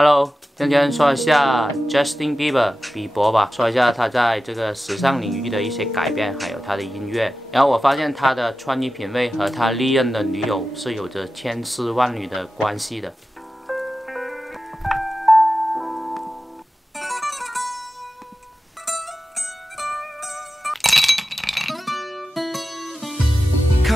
Hello，今天说一下 Justin Bieber 比伯吧，说一下他在这个时尚领域的一些改变，还有他的音乐。然后我发现他的穿衣品味和他历任的女友是有着千丝万缕的关系的。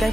在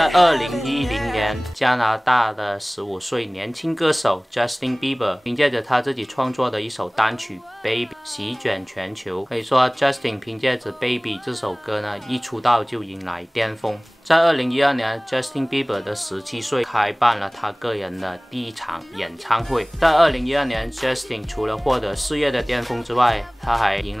二零一零年，加拿大的十五岁年轻歌手 Justin Bieber 凭借着他自己创作的一首单曲《Baby》席卷全球。可以说，Justin 凭借着《Baby》这首歌呢，一出道就迎来巅峰。在二零一二年，Justin Bieber 的十七岁开办了他个人的第一场演唱会。在二零一二年，Justin 除了获得事业的巅峰之外，他还迎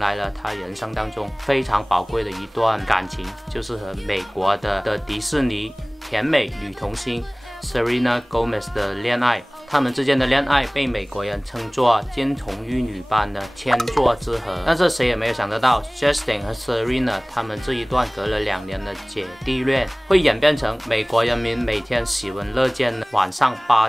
来了他人生当中非常宝贵的一段感情，就是和美国的的迪士尼甜美女童星 Serena Gomez 的恋爱。他们之间的恋爱被美国人称作金童玉女般的天作之合，但是谁也没有想得到，Justin 和 Serena 他们这一段隔了两年的姐弟恋会演变成美国人民每天喜闻乐见的晚上八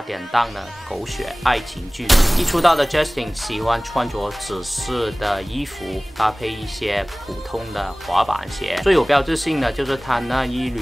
点档的狗血爱情剧。一出道的 Justin 喜欢穿着紫色的衣服，搭配一些普通的滑板鞋，最有标志性的就是他那一缕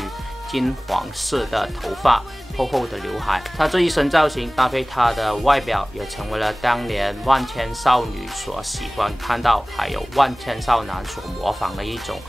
金黄色的头发。厚厚的刘海，她这一身造型搭配她的外表，也成为了当年万千少女所喜欢看到，还有万千少男所模仿的一种。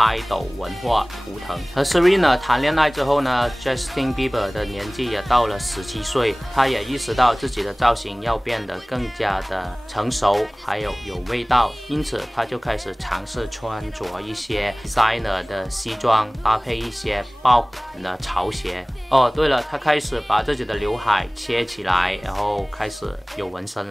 爱豆文化图腾。和 Serena 谈恋爱之后呢，Justin Bieber 的年纪也到了十七岁，他也意识到自己的造型要变得更加的成熟，还有有味道，因此他就开始尝试穿着一些 designer 的西装，搭配一些爆款的潮鞋。哦，对了，他开始把自己的刘海切起来，然后开始有纹身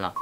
了。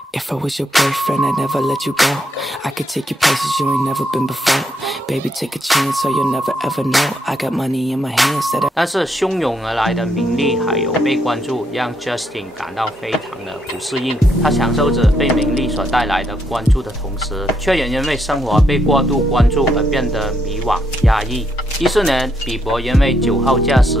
If I was your boyfriend, I'd never let you go. I could take you places you ain't never been before. Baby, take a chance, so you'll never ever know. I got money in my hands that I 但是汹涌而来的名利还有被关注，让 Justin 感到非常的不适应。他享受着被名利所带来的关注的同时，却也因为生活被过度关注而变得迷惘压抑。一四年，比伯因为酒后驾驶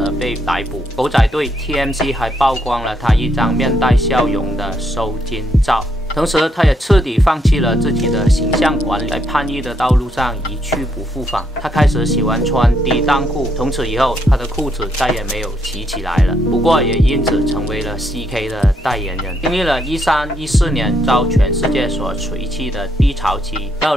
而被逮捕。狗仔队 TMC 还曝光了他一张面带笑容的收金照。同时，他也彻底放弃了自己的形象管理，在叛逆的道路上一去不复返。他开始喜欢穿低裆裤，从此以后，他的裤子再也没有提起来了。不过，也因此成为了 CK 的代言人。经历了一三一四年遭全世界所垂弃的低潮期，到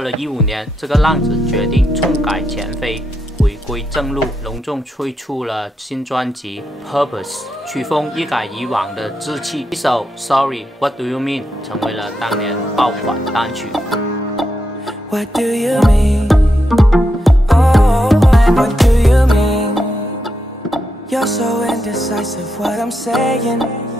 了一五年，这个浪子决定重改前非。回归正路，隆重推出了新专辑《Purpose》，曲风一改以往的稚气，一首《Sorry What Do You Mean》成为了当年爆款单曲。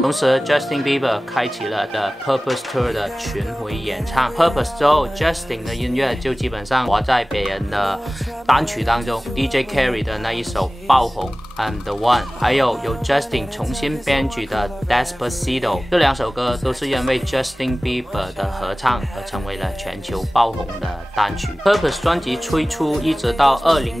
同时，Justin Bieber 开启了的 Purpose Tour 的巡回演唱。Purpose 之后，Justin 的音乐就基本上活在别人的单曲当中。DJ c a r r y 的那一首爆红。I'm the one，还有由 Justin 重新编曲的 Despacito，这两首歌都是因为 Justin Bieber 的合唱而成为了全球爆红的单曲。Purpose 专辑推出一直到二零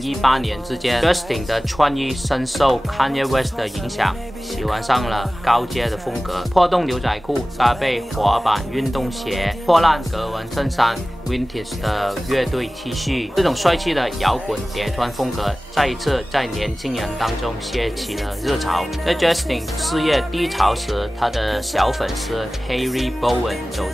一八年之间，Justin 的穿衣深受 Kanye West 的影响，喜欢上了高阶的风格，破洞牛仔裤搭配滑板运动鞋，破烂格纹衬衫。Vintage 的乐队 T 恤，这种帅气的摇滚叠穿风格，再一次在年轻人当中掀起了热潮。在 Justin 事业低潮时，他的小粉丝 Harry Bowen 走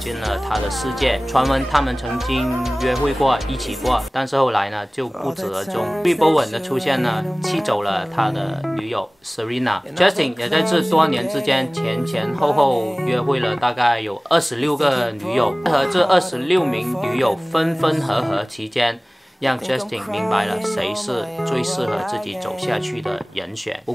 进了他的世界。传闻他们曾经约会过，一起过，但是后来呢就不知而终。Harry Bowen 的出现呢，气走了他的女友 Serena。Justin 也在这多年之间前前后后约会了大概有二十六个女友，和这二十六名女友。分分合合期间，让 Justin 明白了谁是最适合自己走下去的人选。不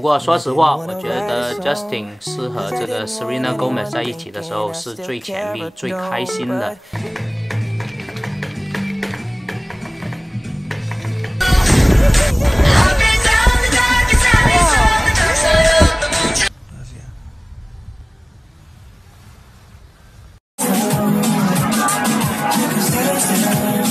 过说实话，我觉得 Justin 是和这个 Serena Gomez 在一起的时候是最甜蜜、最开心的。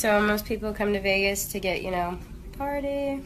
So most people come to Vegas to get, you know, party.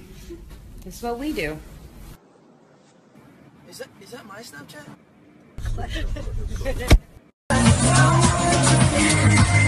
This is what we do. Is that is that my Snapchat?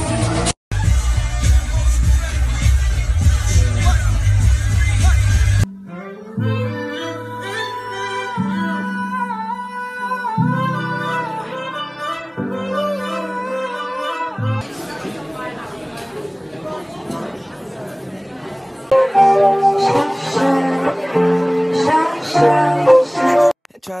我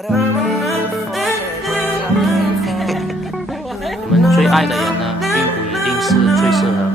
们最爱的人呢，并不一定是最适合。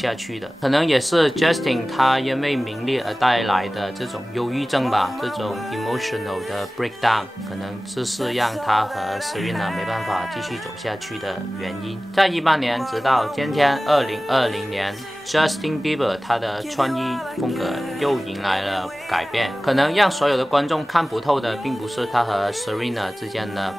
下去的，可能也是 Justin 他因为名利而带来的这种忧郁症吧，这种 emotional 的 breakdown，可能这是让他和 Serena 没办法继续走下去的原因。在一八年，直到今天二零二零年，Justin Bieber 他的穿衣风格又迎来了改变，可能让所有的观众看不透的，并不是他和 Serena 之间的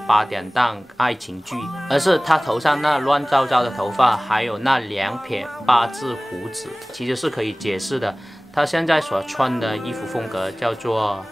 八点档爱情剧，而是他头上那乱糟糟的头发，还有那两撇八字胡子，其实是可以解释的。他现在所穿的衣服风格叫做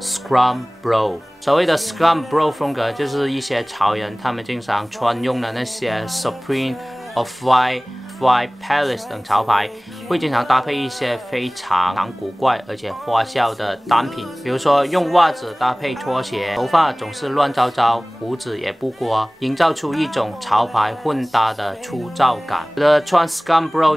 Scrum Bro。所谓的 Scrum Bro 风格，就是一些潮人他们经常穿用的那些 Supreme、Off White、White Palace 等潮牌，会经常搭配一些非常古怪而且花哨的单品，比如说用袜子搭配拖鞋，头发总是乱糟糟，胡子也不刮，营造出一种潮牌混搭的粗糙感。觉得穿 Scum Bro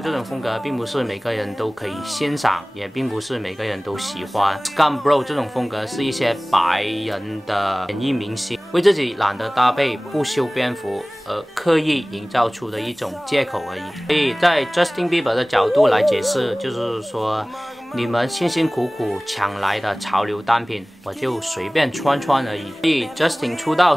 这种风格，并不是每个人都可以欣赏，也并不是每个人都喜欢。Scum Bro 这种风格是一些白人的演艺明星为自己懒得搭配不修边幅而刻意营造出的一种借口而已。所以在 Justin Bieber 的角度来解释，就是说。你们辛辛苦苦抢来的潮流单品，我就随便穿穿而已。所以 Justin 出道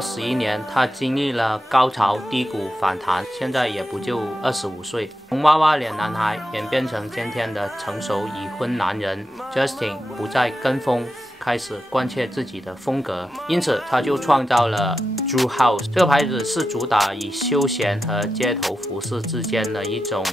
十一年，他经历了高潮、低谷、反弹，现在也不就二十五岁，从娃娃脸男孩演变成今天的成熟已婚男人。Justin 不再跟风，开始关切自己的风格，因此他就创造了 Drew House 这个牌子，是主打以休闲和街头服饰之间的一种。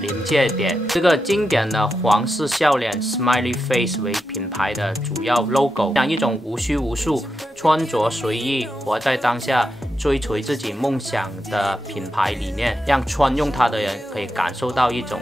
临界点，这个经典的皇室笑脸 （Smiley Face） 为品牌的主要 logo，讲一种无拘无束、穿着随意、活在当下、追随自己梦想的品牌理念，让穿用它的人可以感受到一种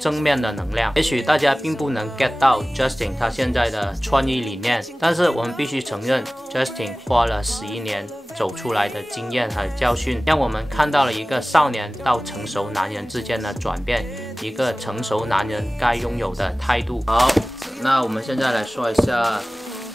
正面的能量。也许大家并不能 get 到 Justin 他现在的穿衣理念，但是我们必须承认，Justin 花了十一年。走出来的经验和教训，让我们看到了一个少年到成熟男人之间的转变，一个成熟男人该拥有的态度。好，那我们现在来说一下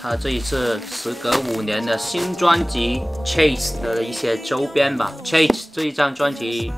他这一次时隔五年的新专辑《Chase》的一些周边吧。《Chase》这一张专辑，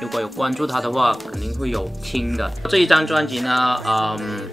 如果有关注他的话，肯定会有听的。这一张专辑呢，嗯，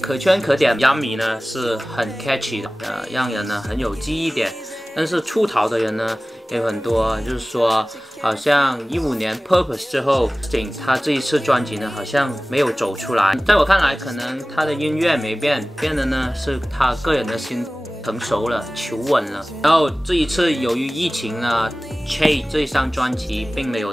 可圈可点，央米呢是很 catchy 的，呃，让人呢很有记忆点。但是出逃的人呢也很多，就是说，好像一五年 Purpose 之后，景他这一次专辑呢好像没有走出来。在我看来，可能他的音乐没变，变的呢是他个人的心成熟了，求稳了。然后这一次由于疫情呢，Chase 这一张专辑并没有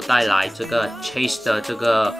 带来这个 Chase 的这个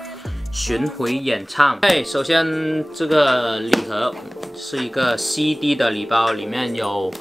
巡回演唱。哎，首先这个礼盒是一个 CD 的礼包，里面有。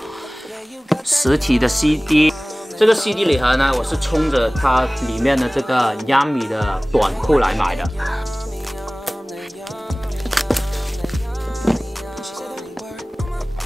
实体的 CD，这个 CD 礼盒呢，我是冲着它里面的这个 Yummy 的短裤来买的。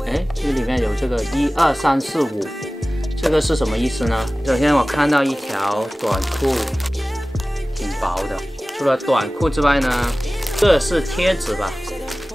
哎，这里面有这个一二三四五，这个是什么意思呢？首先我看到一条短裤，挺薄的。除了短裤之外呢，这是贴纸吧？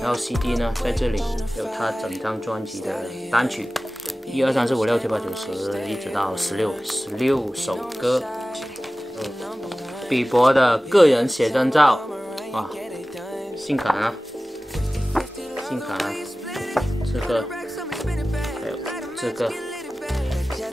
然后 CD 呢，在这里有它整张专辑的单曲。一二三四五六七八九十，一直到十六，十六首歌。嗯，比伯的个人写真照，哇，性感啊，性感啊。这个，还有这个，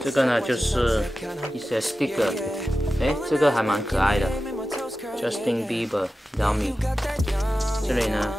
这个呢就是一些 sticker，哎，这个还蛮可爱的，Justin Bieber Dummy。这里呢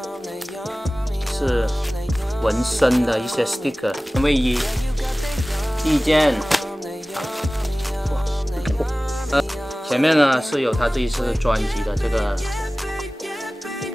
是纹身的一些 sticker，卫衣。第一件，呃，前面呢是有他这一次专辑的这个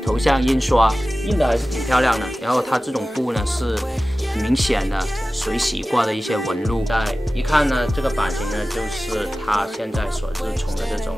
头像印刷，印的还是挺漂亮的。然后它这种布呢是明显的水洗过的一些纹路，在一看呢，这个版型呢就是他现在所日冲的这种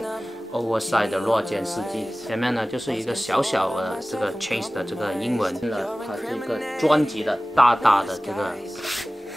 oversize 的落肩设计。前面呢就是一个小小的这个 Chase 的这个英文了，它这个专辑的大大的这个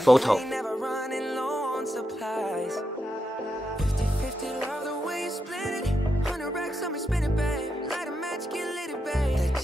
photo。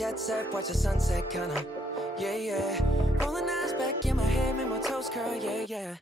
Jet set, watch the sunset, kinda. Yeah, yeah. Rolling eyes back in my head, make my toes curl, yeah, yeah.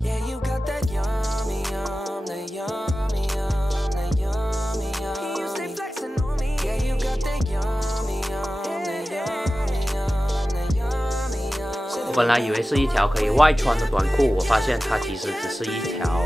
Yeah, you got that yummy, yum, that yummy, yum, that yummy, yum. You stay flexing on me. Yeah, you got that yummy, yum, that yummy, yum, that yummy, yum. 我本来以为是一条可以外穿的短裤，我发现它其实只是一条。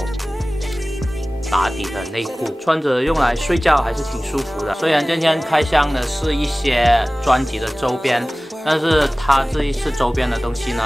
打底的内裤，穿着用来睡觉还是挺舒服的。虽然今天开箱的是一些专辑的周边，但是他这一次周边的东西呢，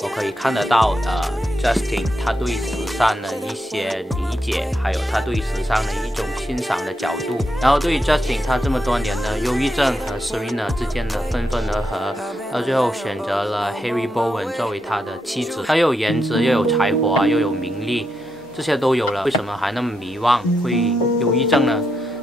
我可以看得到呃，Justin 他对时尚的一些理解，还有他对时尚的一种欣赏的角度。然后对于 Justin 他这么多年的忧郁症和 Serena 之间的分分合合，到最后选择了 Harry Bowen 作为他的妻子。他又有颜值，又有才华，又有名利。这些都有了，为什么还那么迷惘，会忧郁症呢？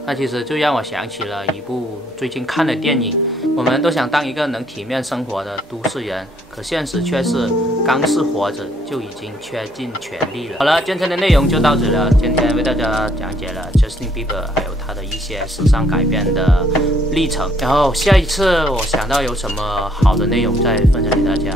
那其实就让我想起了一部最近看的电影。我们都想当一个能体面生活的都市人，可现实却是刚是活着就已经缺尽全力了。好了，今天的内容就到这了。今天为大家讲解了 Justin Bieber 还有他的一些时尚改变的历程。然后下一次我想到有什么好的内容再分享给大家。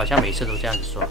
好像每次都这样子说，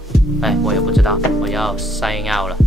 哎，我也不知道，我要 sign out 了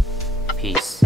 ，peace。